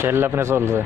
खेल ले अपने सोल से।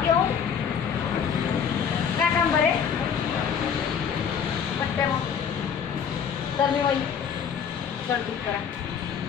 घेऊ काय काम बरे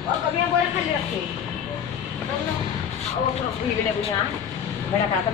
पट्ट्या मग तर मी बाई सर्टिक करा अहो कमी बरं भूल गए भुईगड्या भुईया भेडा खातात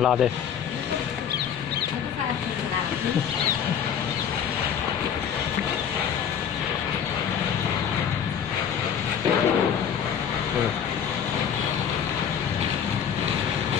ला दे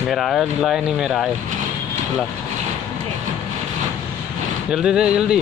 मेरा आया लाया नहीं मेरा आया ला। जल्दी दे जल्दी।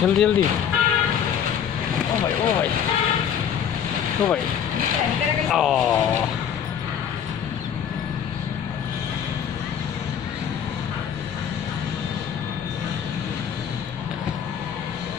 जल्दी जल्दी। ओ भाई ओ भाई। ओ भाई। ओ।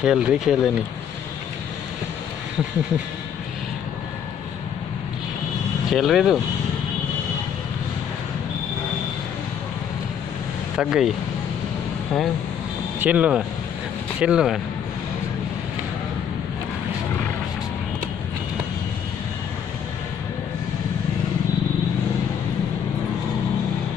खेल रही, खेले नहीं। खेल रही तू? थक गई। हैं? छीन लूँ मैं, छीन लूँ मैं।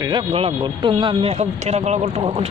तेरा गला घोटूंगा मैं अब तेरा गला घोटूंगा कुछ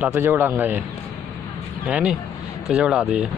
ला तुझे उड़ाऊंगा ये है नहीं तुझे उड़ा दे ये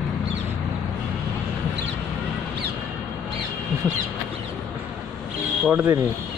उड़ती नहीं